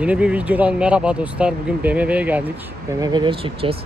Yeni bir videodan merhaba dostlar. Bugün BMW'ye geldik. BMW'leri çekeceğiz.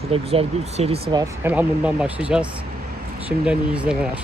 Şurada güzel bir 3 serisi var. Hemen bundan başlayacağız. Şimdiden iyi izlemeler.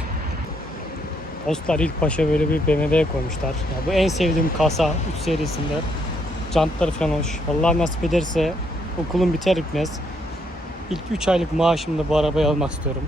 Dostlar ilk başa böyle bir BMW koymuşlar. Ya bu en sevdiğim kasa 3 serisinde. Jantları falan hoş. Allah nasip ederse okulum biter bitmez. İlk 3 aylık maaşımda bu arabayı almak istiyorum.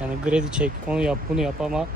Yani kredi çek, onu yap, bunu yap ama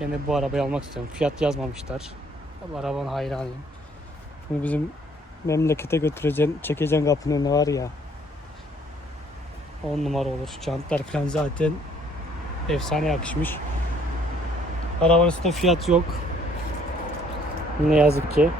yine bu arabayı almak istiyorum. Fiyat yazmamışlar. Bu arabanın hayranıyım. Bunu bizim memlekete götüreceğin, çekeceğin kapının önüne var ya. 10 numara olur. Jantlar falan zaten efsane yakışmış. Arabanın fiyat yok. Ne yazık ki.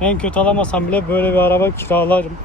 En kötü alamasam bile böyle bir araba kiralarım.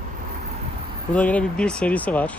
Burada yine bir 1 serisi var.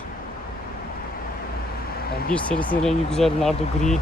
Yani 1 serisinin rengi güzel. Nardo gri.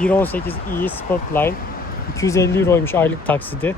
1.18i Sportline. 250 euroymuş aylık taksidi.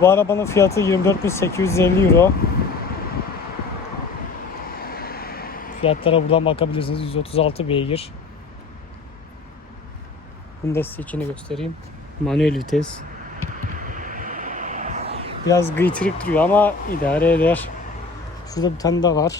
Bu arabanın fiyatı 24.850 euro. Fiyatlara buradan bakabilirsiniz. 136 beygir. Bunu da size içini göstereyim. Manuel vites. Biraz gıytırık duruyor ama idare eder. Şurada bir tane daha var.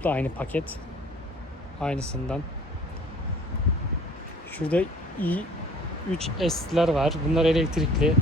Bu da aynı paket. Aynısından. Şurada i3S'ler var. Bunlar elektrikli.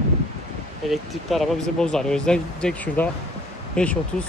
Elektrikli araba bizi bozar. O yüzden direkt şurada 530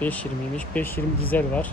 520'ymiş. 520 dizel var.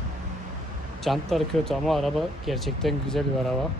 Jantları kötü ama araba gerçekten güzel bir araba.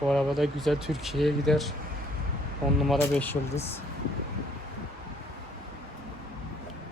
Bu arabada güzel Türkiye'ye gider. 10 numara 5 yıldız.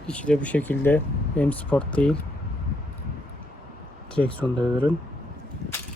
İçi de bu şekilde. M Sport değil. Direksiyonda ürün.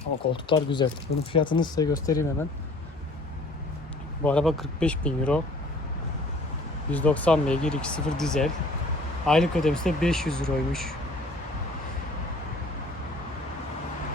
Ama koltuklar güzel. Bunun fiyatını size göstereyim hemen. Bu araba 45 bin euro. 190 beygir 2.0 dizel. Aylık ödemesi de 500 euroymuş.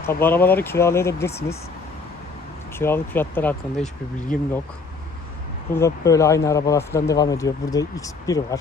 Tabi arabaları kiralayabilirsiniz. Kiralık fiyatlar hakkında hiçbir bilgim yok. Burada böyle aynı arabalar falan devam ediyor. Burada X1 var.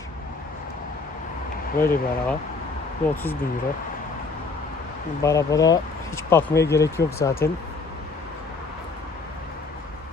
Böyle bir araba. Bu 30 bin euro. Bu arabada hiç bakmaya gerek yok zaten.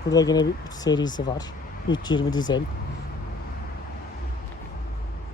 Burada yine bir 3 serisi var. 320 dizel.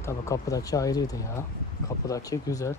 Tabi kapıdaki ayrıydı ya. Kapıdaki güzel.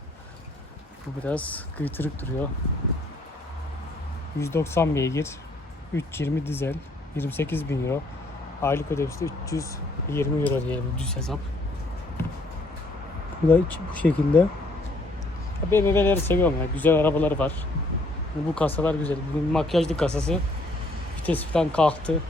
Bu biraz kıytırık duruyor. 190 beygir. 320 dizel. 28 bin euro. Aylık ödemesi de 320 euro diyelim düz hesap. Bu da içi bu şekilde. BMW'leri seviyorum ya. Güzel arabaları var. Bu kasalar güzel. Bunun makyajlı kasası. Falan kalktı.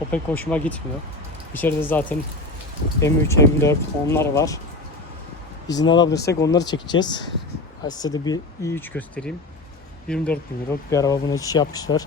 O pek hoşuma gitmiyor. İçeride zaten M3, M4 onlar var. İzin alabilirsek onları çekeceğiz. Size de bir i3 göstereyim. 24 bin euro bir araba buna hiç yapmışlar.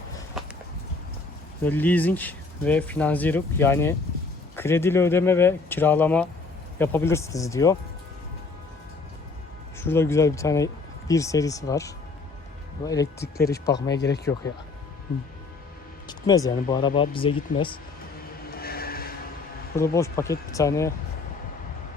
Ve leasing ve finansiyeruk yani kredili ödeme ve kiralama yapabilirsiniz diyor. Şurada güzel bir tane bir serisi var. Elektriklere hiç bakmaya gerek yok ya. Gitmez yani bu araba bize gitmez. Burada boş paket bir tane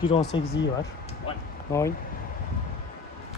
1.18i var. Noin.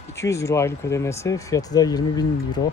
200 euro aylık ödemesi. Fiyatı da 20 bin euro.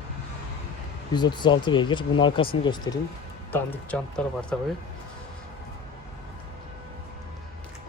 136 beygir. Bunun arkasını göstereyim. Dandik jantları var tabii.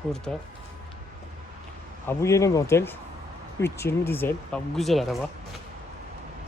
Burada. Ha bu yeni model. 320 dizel. Ha, bu güzel araba.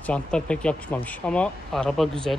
Jantlar pek yakışmamış ama araba güzel.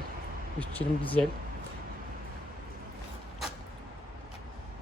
320 dizel.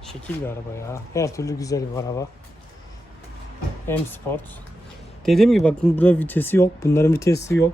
Şekil bir araba ya. Her türlü güzel bir araba. M Sport. Dediğim gibi bakın burada vitesi yok. Bunların vitesi yok.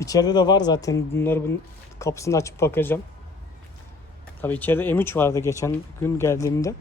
İçeride de var zaten. Bunları bunun kapısını açıp bakacağım. Tabi içeride M3 vardı geçen gün geldiğimde.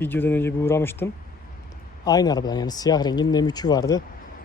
Videodan önce bir uğramıştım. Aynı arabadan yani siyah rengin M3'ü vardı.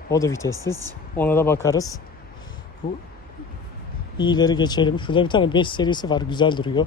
O da vitessiz. Ona da bakarız. Bu iyileri geçelim. Şurada bir tane 5 serisi var. Güzel duruyor.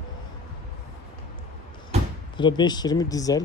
Bu da 520 dizel.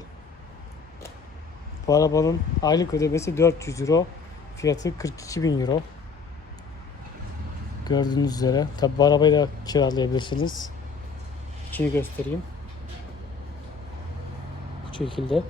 Bu arabanın aylık ödemesi 400 euro. Fiyatı 42 bin euro. Gördüğünüz üzere. Tabi bu arabayı da kiralayabilirsiniz. İçini göstereyim. Bu şekilde.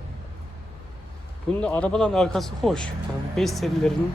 Bunun da arabaların arkası hoş. Yani 5 serilerinin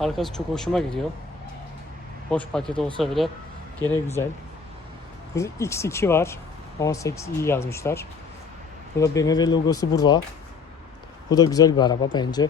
arkası çok hoşuma gidiyor. Boş paket olsa bile gene güzel. Burada X2 var. 18 iyi yazmışlar. Burada BMW logosu burada. Bu da güzel bir araba bence.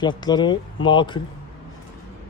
Fiyatları makul.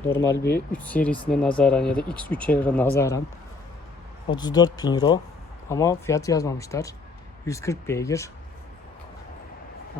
Normal bir 3 serisine nazaran ya da X3'e nazaran 34 bin euro. Ama fiyat yazmamışlar. 140 beygir.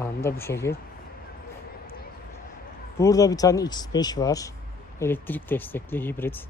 Anında bu şekil. Burada bir tane X5 var. Elektrik destekli hibrit.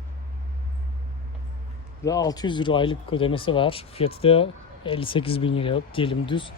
Ve 600 euro aylık ödemesi var. Fiyatı da 58 bin lira diyelim düz.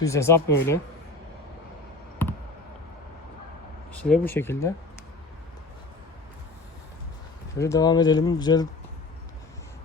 Düz hesap böyle. İşte de bu şekilde. Şöyle devam edelim. Güzel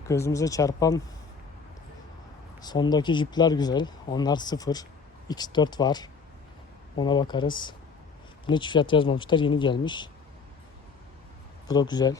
gözümüze çarpan sondaki jipler güzel. Onlar sıfır. X4 var. Ona bakarız. Buna hiç fiyat yazmamışlar. Yeni gelmiş. Bu da güzel.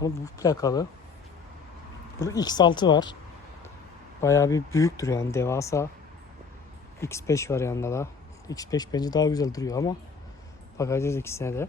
Ama bu plakalı. Burada X6 var. Bayağı bir büyüktür yani devasa. X5 var yanında da. X5 bence daha güzel duruyor ama bakacağız ikisine de.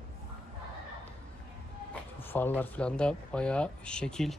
Bu farlar falan da bayağı şekil.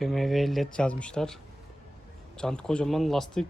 BMW LED yazmışlar. Çant kocaman lastik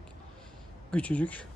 küçücük.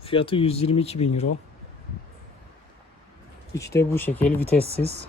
Fiyatı 122 bin euro. İşte bu şekil vitessiz.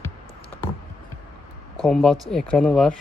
Combat ekranı var.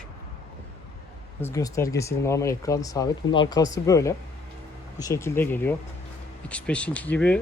Hız göstergesi normal ekran sabit. Bunun arkası böyle. Bu şekilde geliyor. X5'inki gibi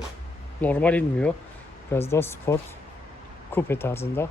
normal inmiyor. Biraz daha sport kupe tarzında.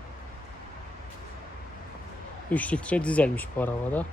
3 litre dizelmiş bu arabada.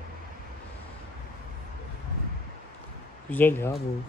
Güzel ya bu.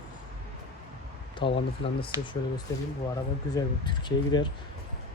Tavanı falan da size şöyle göstereyim. Bu araba güzel. Türkiye'ye gider.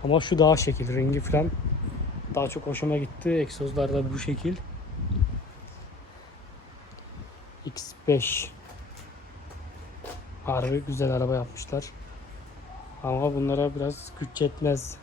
Ama şu daha şekil. Rengi falan daha çok hoşuma gitti. Egzozlar da bu şekil. X5 Harbi güzel araba yapmışlar. Ama bunlara biraz güç yetmez.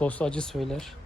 Dost acı söyler.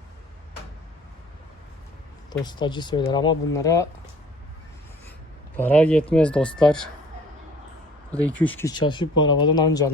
Dost acı söyler ama bunlara para yetmez dostlar. Burada 2-3 kişi çalışıp bu arabadan anca.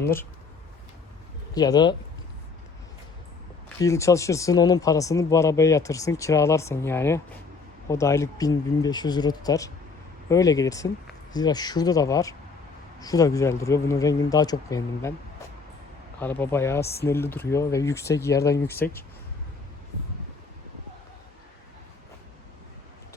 Ya da bir yıl çalışırsın onun parasını bu arabaya yatırsın kiralarsın yani. O da aylık 1000-1500 euro tutar. Öyle gelirsin. Zira şurada da var. Şu da güzel duruyor. Bunun rengini daha çok beğendim ben. Araba bayağı sinirli duruyor ve yüksek yerden yüksek.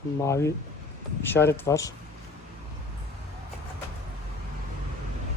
Mavi işaret var.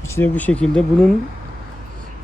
İçinde bu şekilde. Bunun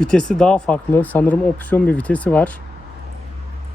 vitesi daha farklı. Sanırım opsiyon bir vitesi var.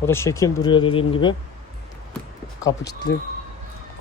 O da şekil duruyor dediğim gibi. Kapı kilitli.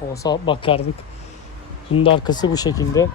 Olsa bakardık. Bunun da arkası bu şekilde.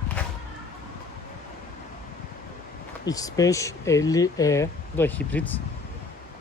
X5 50E bu da hibrit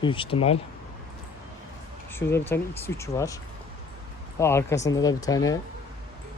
büyük ihtimal. Şurada bir tane X3 var. Arkasında da bir tane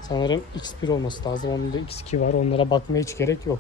sanırım X1 olması lazım. Onun da X2 var. Onlara bakmaya hiç gerek yok.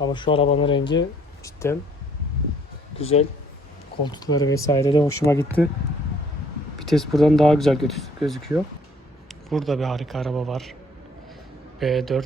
Ama şu arabanın rengi cidden güzel. Koltukları vesaire de hoşuma gitti. Vites buradan daha güzel gözü- gözüküyor. Burada bir harika araba var. B4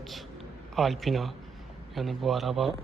Alpina. Yani bu araba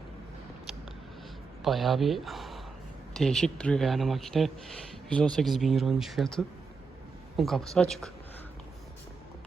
bayağı bir değişik duruyor yani makine. 118 bin euroymuş fiyatı. Bunun kapısı açık.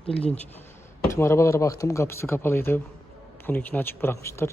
İlginç. Tüm arabalara baktım kapısı kapalıydı. Bununkini açık bırakmışlar.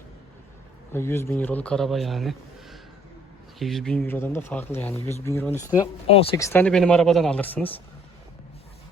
Ve 100 bin euroluk araba yani. 100 bin eurodan da farklı yani. 100 bin euronun üstüne 18 tane benim arabadan alırsınız.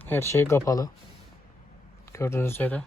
Her şey kapalı. Gördüğünüz üzere.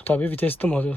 Bu tabi vitesli model.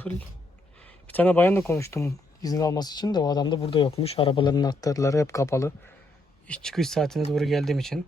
Bir tane bayanla konuştum izin alması için de o adam da burada yokmuş. Arabaların anahtarları hep kapalı. İş çıkış saatine doğru geldiğim için.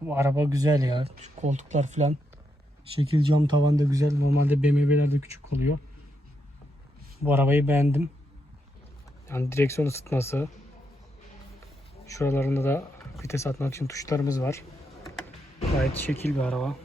Bu araba güzel ya. Şu koltuklar falan. Şekil cam tavan da güzel. Normalde BMW'lerde küçük oluyor. Bu arabayı beğendim. Yani direksiyon ısıtması. Şuralarında da vites atmak için tuşlarımız var. Gayet şekil bir araba.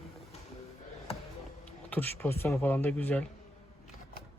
Oturuş pozisyonu falan da güzel.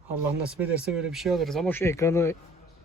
Allah nasip ederse böyle bir şey alırız ama şu ekranı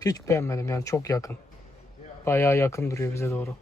hiç beğenmedim yani çok yakın. Bayağı yakın duruyor bize doğru.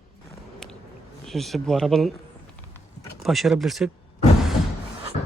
Şimdi bu arabanın başarabilirsek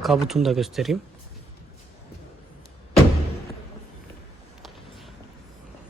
kabutunu da göstereyim.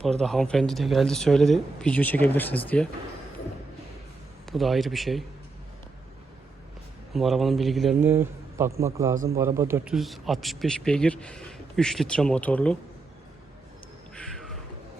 Bu arada hanımefendi de geldi söyledi video çekebilirsiniz diye. Bu da ayrı bir şey. Bu arabanın bilgilerini bakmak lazım. Bu araba 465 beygir 3 litre motorlu.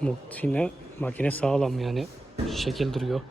Makine, makine sağlam yani. Şekil duruyor.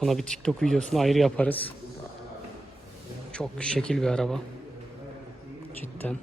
Buna bir TikTok videosunu ayrı yaparız. Çok şekil bir araba. Cidden.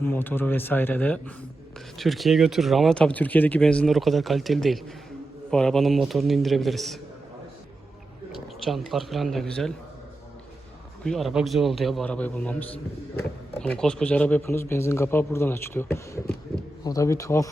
Motoru vesaire de Türkiye'ye götürür ama tabii Türkiye'deki benzinler o kadar kaliteli değil. Bu arabanın motorunu indirebiliriz. Jantlar falan da güzel. Bu araba güzel oldu ya bu arabayı bulmamız. Ama koskoca araba yapıyorsunuz benzin kapağı buradan açılıyor. O da bir tuhaf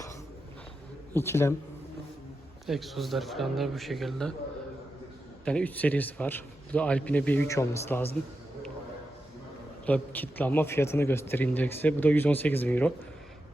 ikilem. Egzozlar falan da bu şekilde. Yani 3 serisi var. Bu da Alpine B3 olması lazım. Bu da kitle ama fiyatını göstereyim direkt size. Bu da 118 bin euro.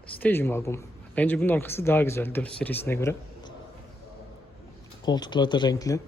Station wagon. Bence bunun arkası daha güzel 4 serisine göre. Koltuklar da renkli.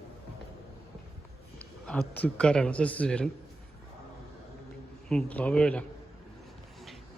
Hattı kararınızı siz verin. Bu da böyle.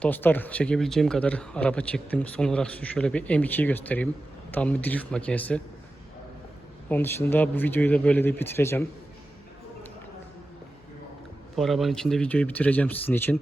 Dostlar çekebileceğim kadar araba çektim. Son olarak size şöyle bir M2'yi göstereyim. Tam bir drift makinesi. Onun dışında bu videoyu da böyle de bitireceğim. Bu arabanın içinde videoyu bitireceğim sizin için.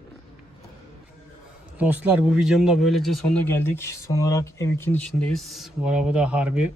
Dostlar bu videonun da böylece sonuna geldik. Son olarak M2'nin içindeyiz. Bu araba da harbi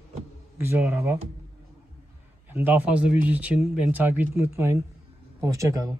güzel araba. Yani daha fazla video için beni takip etmeyi unutmayın. Hoşçakalın.